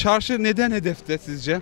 çarşı neden hedefte sizce?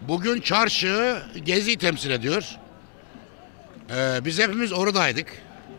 Bugün çarşı Gezi'yi temsil ediyor. Ee, biz hepimiz oradaydık.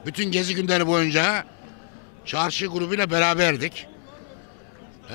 Bütün Gezi günleri boyunca çarşı grubuyla beraberdik.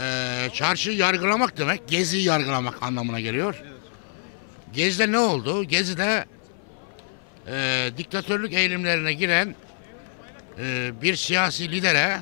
Ee, çarşı yargılamak demek, Gezi'yi yargılamak anlamına geliyor. Gezi'de ne oldu? Gezi'de e, diktatörlük eğilimlerine giren e, bir siyasi lidere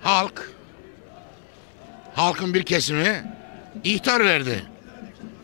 halk, halkın bir kesimi ihtar verdi.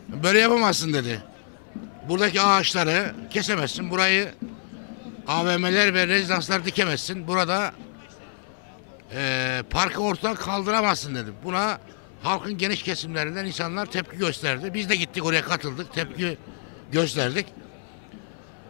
Böyle yapamazsın dedi. Buradaki ağaçları kesemezsin. Burayı AVM'ler ve rezidanslar dikemezsin. Burada eee parkı ortadan kaldıramazsın dedi. Buna halkın geniş kesimlerinden insanlar tepki gösterdi. Biz de gittik oraya katıldık. Tepki gösterdik.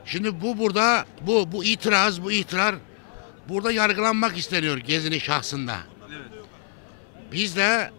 Şimdi bu burada bu bu itiraz, bu itirar burada yargılanmak isteniyor Gezi'nin şahsında. Biz de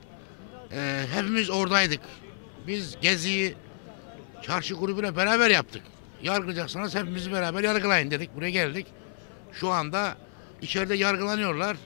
eee, hepimiz oradaydık. Biz Gezi'yi çarşı grubuyla beraber yaptık. Yargılayacaksanız hepimizi beraber yargılayın dedik. Buraya geldik. Şu anda içeride yargılanıyorlar.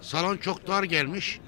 Salon çok dar gelmiş.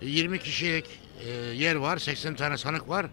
E, 20 kişilik e, yer var. 80 tane sanık var.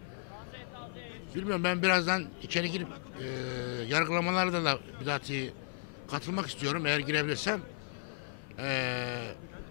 Bilmiyorum ben birazdan içeri girip e, yargılamalarda da bizatihi katılmak istiyorum eğer girebilirsem. E,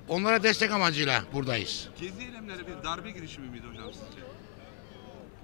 onlara destek amacıyla buradayız. Gezi eylemleri bir darbe girişimi miydi hocam sizce?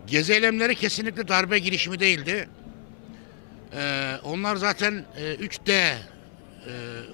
Gezi eylemleri kesinlikle darbe girişimi değildi. Ee, onlar zaten e, 3D e,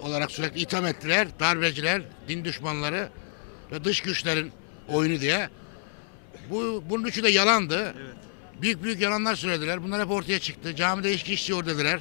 olarak sürekli itham ettiler. Darbeciler, din düşmanları ve dış güçlerin oyunu diye. Bu bunun üçü de yalandı. Büyük büyük yalanlar söylediler. Bunlar hep ortaya çıktı. Camide içki içiyor dediler.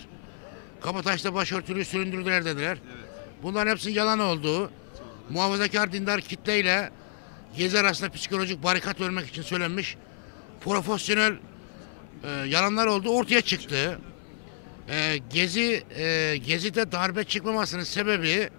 Kabataş'ta başörtülüyü süründürdüler dediler. Bunların hepsinin yalan olduğu, muhafazakar dindar kitleyle Gezi arasında psikolojik barikat örmek için söylenmiş profesyonel e, yalanlar olduğu ortaya çıktı. E, Gezi e, Gezi'de darbe çıkmamasının sebebi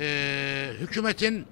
e, hükümetin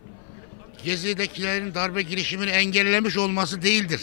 Gezi'dekilerin darbe girişimini engellemiş olması değildir.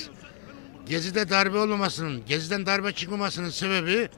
Gezi'de darbe olmamasının, Gezi'den darbe çıkmamasının sebebi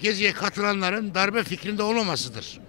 Gezi'ye katılanların darbe fikrinde olmamasıdır.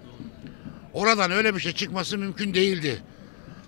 Oradan öyle bir şey çıkması mümkün değildi.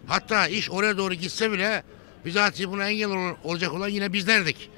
Hatta iş oraya doğru gitse bile bizatihi buna engel ol- olacak olan yine bizlerdik.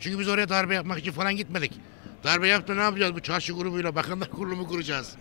Çünkü biz oraya darbe yapmak için falan gitmedik. Darbe yaptı ne yapacağız bu çarşı grubuyla bakanlar kurulu mu kuracağız?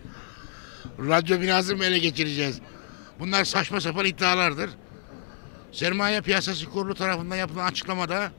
Radyo binası mı ele geçireceğiz? Bunlar saçma sapan iddialardır. Sermaye Piyasası Kurulu tarafından yapılan açıklamada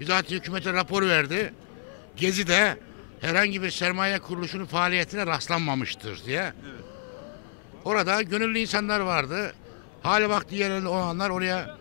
bizatihi hükümete rapor verdi. Gezi'de herhangi bir sermaye kuruluşunun faaliyetine rastlanmamıştır diye. Orada gönüllü insanlar vardı. Hali vakti yerinde olanlar oraya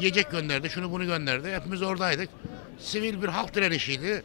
yiyecek gönderdi, şunu bunu gönderdi. Hepimiz oradaydık. Sivil bir halk direnişiydi.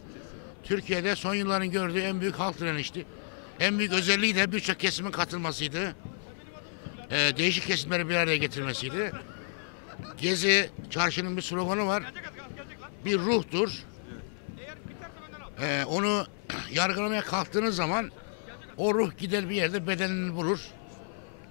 Türkiye'de son yılların gördüğü en büyük halk direnişti. En büyük özelliği de birçok kesimin katılmasıydı. Ee, değişik kesimleri bir araya getirmesiydi. Gezi çarşının bir sloganı var. Bir ruhtur. Ee, onu yargılamaya kalktığınız zaman o ruh gider bir yerde bedenini bulur.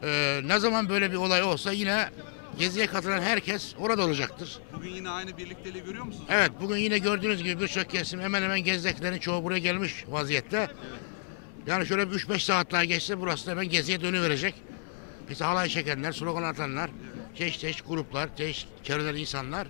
Ee, ne zaman böyle bir olay olsa yine geziye katılan herkes orada olacaktır. Bugün yine aynı birlikteliği görüyor musunuz? Evet bugün yine gördüğünüz gibi birçok kesim hemen hemen gezidekilerin çoğu buraya gelmiş vaziyette. Yani şöyle bir 3-5 saat daha geçse burası da hemen geziye dönüverecek. İşte halay çekenler, slogan atanlar, çeşit çeşit gruplar, çeşit çevreden insanlar.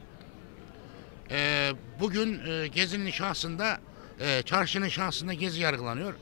Ee, bugün e, gezinin şahsında, e, çarşının şahsında gezi yargılanıyor.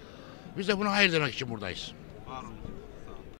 Biz de buna hayır demek için buradayız.